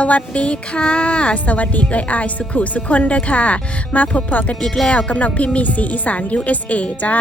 สวัสดีค่ะ สวัสดีเอ้ยอายสุขุสุคนเด้อค่ะ มาพบพอกันอีกแล้วกับน้องพิมพ์มีสีอีสาน USA จ้า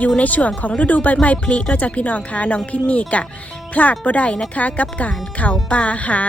อยู่ในช่วงของฤดูใบไม้ผลิเราจะพี่น้องค่ะน้องพิมพ์มีกะ พลาดบ่ได้นะคะกับการเข่าปลาหา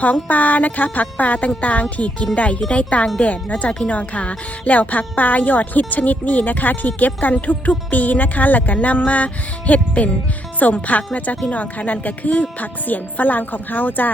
ของปลานะคะผักปลาต่างๆ ที่กินได้อยู่ในต่างแดนเนาะจ้าพี่น้องค่ะแล้วผักปลายอดฮิตชนิดนี้นะคะ ที่เก็บกันทุกๆปีนะคะ แล้วก็นำมาเฮ็ดเป็นสมผักนะจ๊ะพี่น้องค่ะนั่นก็คือผักเสียนฝรั่งของเฮาจ้า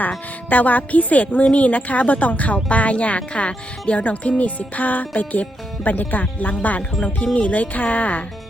แต่ว่าพิเศษมือนี้นะคะบ่ต้องเข่าปลาหยากค่ะ เดี๋ยวน้องพิมพ์มีสิผ้าไปเก็บบรรยากาศหลังบ้านของน้องพิมพ์มีเลยค่ะ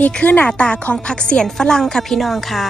นี่คือหน้าตาของผักเสียนฝรั่งค่ะพี่น้องคะ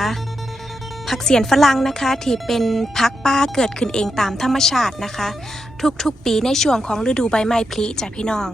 ผักเสียนฝรั่งนะคะที่เป็นผักป้าเกิดขึ้นเองตามธรรมชาตินะคะ ทุกๆปีในช่วงของฤดูใบไม้ผลิจ้ะพี่น้อง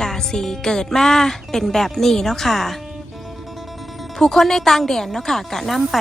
กาสีเกิดมาเป็นแบบนี้เนาะค่ะ ผู้คนในต่างแดนเนาะค่ะกะนำไป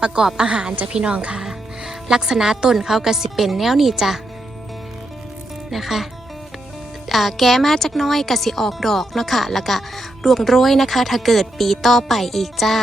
ประกอบอาหารจ้ะพี่น้องคะลักษณะต้นเขาก็สิเป็นแนวนี้จ้ะ นะคะแก้มาจักน้อยก็สิออกดอกเนาะค่ะ แล้วก็รวงโรยนะคะ ถ้าเกิดปีต่อไปอีกจ้า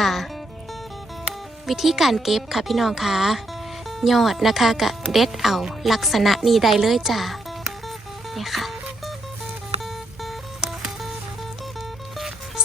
วิธีการเก็บค่ะพี่น้องคะยอดนะคะกะเด็ดเอาลักษณะนี้ได้เลยจ้าเนี่ยค่ะ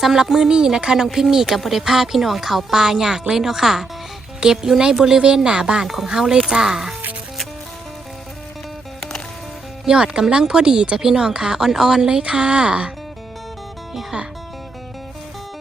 สำหรับมือนี้นะคะ น้องพิมมีกับบริภาพี่น้องเขาปลาหยากเลยเนาะค่ะ เก็บอยู่ในบริเวณหน้าบ้านของเฮาเลยจ้า ยอดกำลังพอดีจ้ะพี่น้องค่ะอ่อนๆเลยค่ะนี่ค่ะ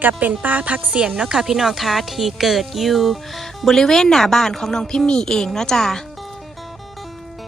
กับเป็นป้าพักเสียนเนาะค่ะพี่น้องคะที่เกิดอยู่บริเวณหน้าบ้านของน้องพิมมีเองเนาะจ้า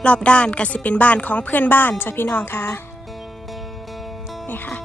รอบด้านก็สิเป็นบ้านของเพื่อนบ้านจ้ะพี่น้องค่ะนี่ค่ะ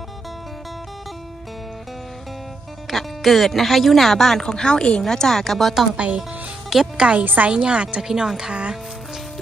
ก็เกิดนะคะอยู่หน้าบ้านของเฮาเองเนาะจ้ะก็บ่ต้องไปเก็บไก่ไซส์ยากจ้ะพี่น้องคะ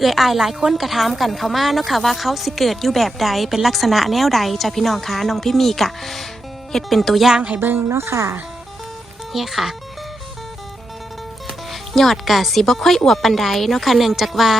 เอื้อยอายหลายคนกระถามกันเขามาเนาะค่ะว่าเขาสิเกิดอยู่แบบใดเป็นลักษณะแนวใดจ้ะพี่น้องคะน้องพี่มีกะเฮ็ดเป็นตัวอย่างให้เบิ่งเนาะค่ะเนี่ยค่ะยอดกะสิบ่ค่อยอวบปันใดเนาะค่ะเนื่องจากว่า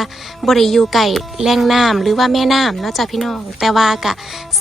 บ่ได้อยู่ใกล้แหล่งน้ำหรือว่าแม่น้ำเนาะจ้ะพี่น้อง แต่ว่ากะ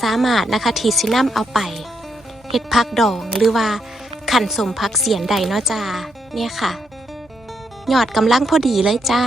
สามารถนะคะที่สินํเอาไปเฮ็ดพักดองหรือว่าขันสมพักเสียนใดเนาะจ้าเนี่ยค่ะหยอดกำลังพอดีเลยจ้า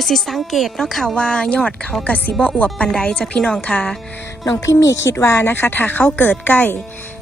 กสิสังเกตเนาะค่ะว่ายอดเขากสิบ่อวบปันใดจ้ะพี่น้องค่ะน้องพี่มีคิดว่านะคะ ถ้าเขาเกิดใกล้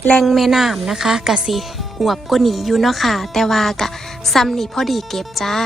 แหล่งแม่น้ำนะคะกสิอวบกว่านี้อยู่เนาะค่ะ แต่ว่ากะซ้ำนี่พอดีเก็บจ้า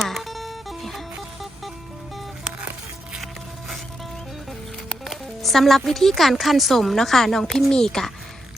สำหรับวิธีการขั้นสมเนาะค่ะน้องพิมมีกะ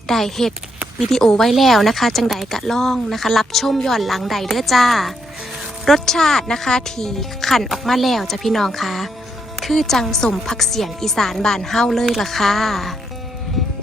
ได้เฮ็ดวิดีโอไว้แล้วนะคะ จังใดกะล่องนะคะ รับชมย้อนหลังใดเด้อจ้า รสชาตินะคะที่ขันออกมาแล้วจ้ะพี่น้องคะคือจังสมผักเสียนอีสานบานเฮาเลยล่ะค่ะ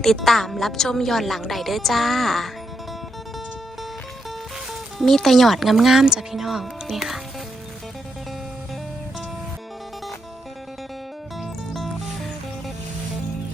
ติดตามรับชมย้อนหลังใดเด้อจ้า มีแต่หยอดงามๆจ้ะพี่น้องนี่ค่ะ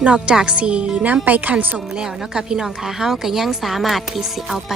นอกจากสีน้ำไปคันสมแล้วเนาะค่ะพี่น้องคะเฮาก็ยังสามารถที่สิเอาไป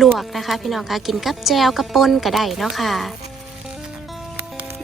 ลวกนะคะ พี่น้องคะกินกับแจวกับป่นก็ได้เนาะค่ะ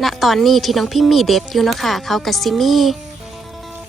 ณตอนนี้ที่น้องพี่มีเด็ดอยู่เนาะค่ะเขากับซิมี่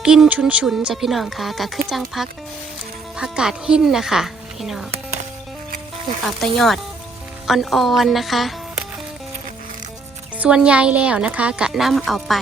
กินชุนๆจ้ะพี่น้องคะก็คือจังพักผักกาดหินนะคะ พี่น้องปลูกเอาตะยอดอ่อนๆนะคะ ส่วนใหญ่แล้วนะคะกะนำเอาไป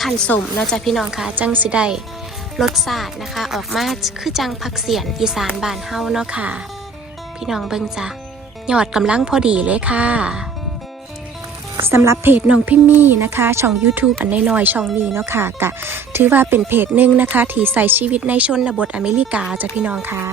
คันสมเนาะจ้ะพี่น้องคะจังสิได้รสชาตินะคะ ออกมาคือจังผักเสียนอีสานบ้านเฮาเนาะค่ะ พี่น้องเบิ่งจ้ะ ยอดกำลังพอดีเลยค่ะสำหรับเพจน้องพิมมี่นะคะ ช่อง YouTube อันน้อยๆช่องนี้เนาะค่ะกะถือว่าเป็นเพจหนึ่งนะคะ ที่ใส่ชีวิตในชนบทอเมริกาจ้ะพี่น้องค่ะ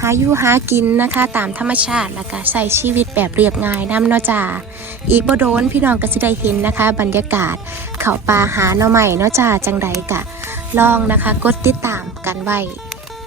หาอยู่หากินนะคะ ตามธรรมชาติแล้วก็ใส่ชีวิตแบบเรียบง่ายน้ำเนาะจ้าอีกบ่โดนพี่น้องก็จะได้เห็นนะคะ บรรยากาศเขาปลาหาเนาะใหม่เนาะจ้าจังใดกะลองนะคะ กดติดตามกันไว้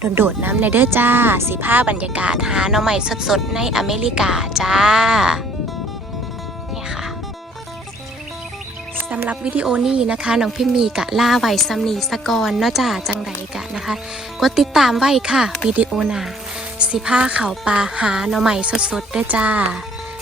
โดดๆน้ำในเด้อจ้าสีผ้าบรรยากาศหาหน่อใหม่สดๆ ในอเมริกาจ้าเนี่ยค่ะสำหรับวิดีโอนี้นะคะน้องพิมมีกะล่าไวซัมนีสกอนเนาะจ้าจังใดกะนะคะกดติดตามไว้ค่ะวิดีโอหนาสีผ้าเขาปลาหาหน่อใหม่สดๆเด้อจ้า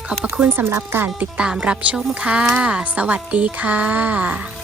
ขอบพระคุณสำหรับการติดตามรับชมค่ะ สวัสดีค่ะ